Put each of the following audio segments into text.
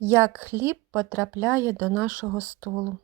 Як хліб потрапляє до нашого столу.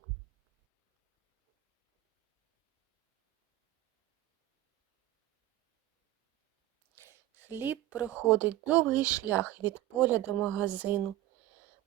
Хліб проходить довгий шлях від поля до магазину.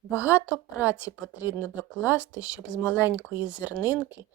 Багато праці потрібно докласти, щоб з маленької зернинки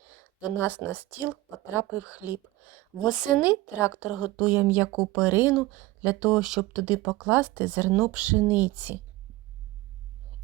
до нас на стіл потрапив хліб. Восени трактор готує м'яку перину для того, щоб туди покласти зерно пшениці.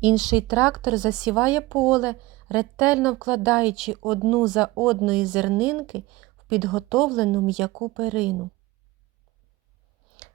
Інший трактор засіває поле, ретельно вкладаючи одну за одної зернинки в підготовлену м'яку перину.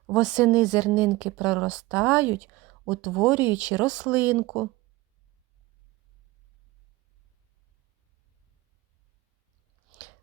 Восени зернинки проростають, утворюючи рослинку.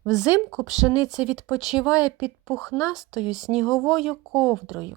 Взимку пшениця відпочиває під пухнастою сніговою ковдрою.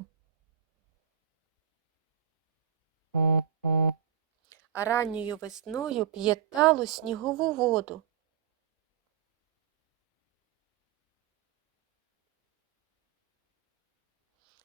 А ранньою весною п'є талу снігову воду.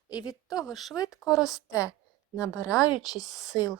І від того швидко росте, набираючись сил.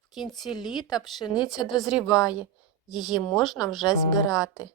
В кінці літа пшениця дозріває, її можна вже збирати.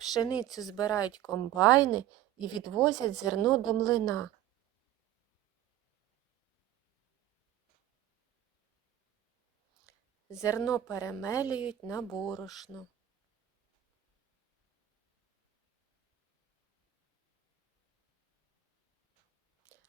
Пшеницю збирають комбайни і відвозять зерно до млина. Зерно перемелюють на борошно.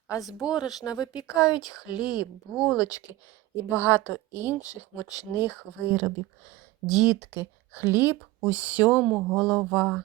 А з борошна випікають хліб, булочки і багато інших мучних виробів. Дітки, хліб усьому голова.